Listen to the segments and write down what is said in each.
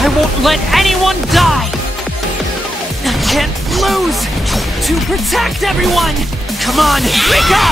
I won't let anyone die! I can't lose! To protect everyone! Come on, Rika!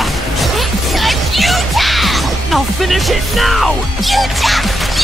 It's Yuta! I'll finish it now! Yuta!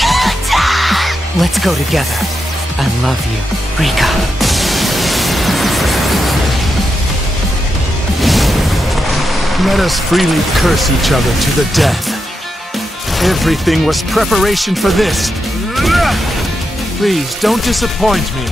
Yuta! Let's go together. I love you, Rika. Let us freely curse each other to the death. Everything was preparation for this. Please, don't disappoint me.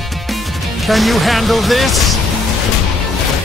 Can you handle this?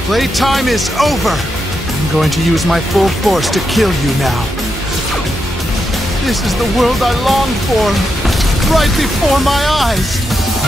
Playtime is over. I'm going to use my full force to kill you now. This is the world I longed for. Right before my eyes.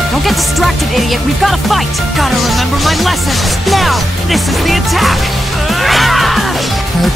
Don't get distracted, idiot. We've got to fight. Gotta remember my lessons. Now, this is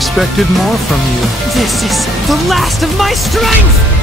expected more from you. This is the last of my strength!